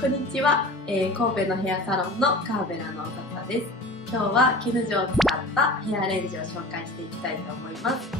こんにちは、えー、神戸のヘアサロンのカーベラの笹です。今日は絹地を使ったヘアレンジを紹介していきたいと思います。は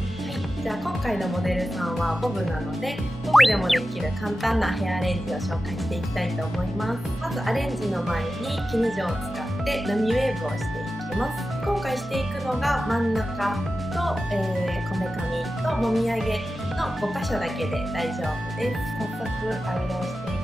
い、じゃあ今回のモデルさんはボブなのでボブでもできる簡単なヘアレンジを紹介していきたいと思います。まずアレンジの前に絹地を使って波ウェーブをしていきます。今回していくのが真ん中とえこめかみともみあげの5箇所だけで大丈夫です。早速アイロンしていきます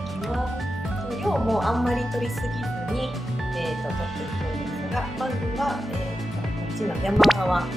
量もあんまり取りすぎずに、えーと、取っていくんですがまずは、えーと、こっちの山側に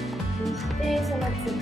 してその次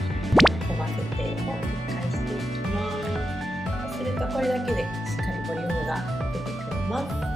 飛ばせてを1回していきます。するとこれだけでしっかりボリュームが出てくれます。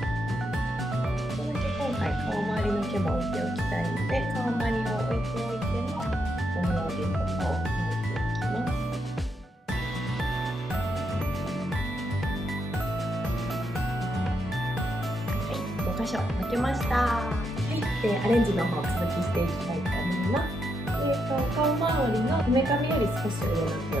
箇所分けましたはい。でアレンジの方を続きしていきたいと思いますえーと、顔周りのこめかみより少し上の手を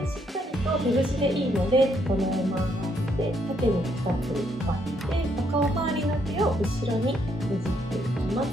でしっかりと手ぐしでいいのでこのままで縦に2つ割ってお顔周りの手を後ろにねじっていきます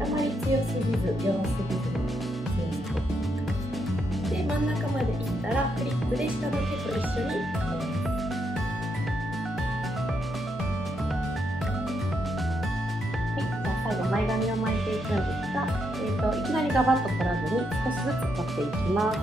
あまり強すぎず弱すぎずで真ん中までいったらクリップで下の手と一緒に。最後前髪を巻いていくんですが、えーと、いきなりガバッと取らずに少しずつ取っていきます。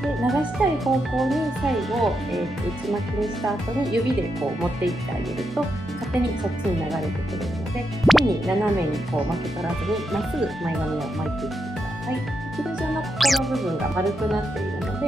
で流したい方向に最後、えーと、内巻きにした後に指でこう持っていってあげると勝手にそっちに流れてくれるので手に斜めにこう巻き取らずにまっすぐ前髪を巻いていってください。ヒル状のここの部分が丸くなっているので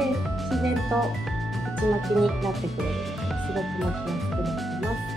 自然と内巻きになってくれる。すごく巻きやすくなってます。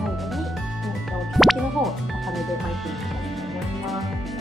最後に、えーと、毛先の方を高めで巻いていきたいと思います。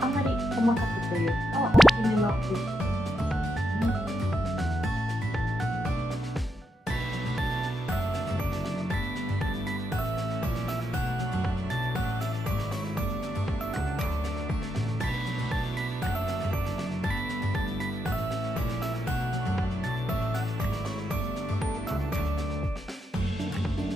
あまり細かくというか大きめの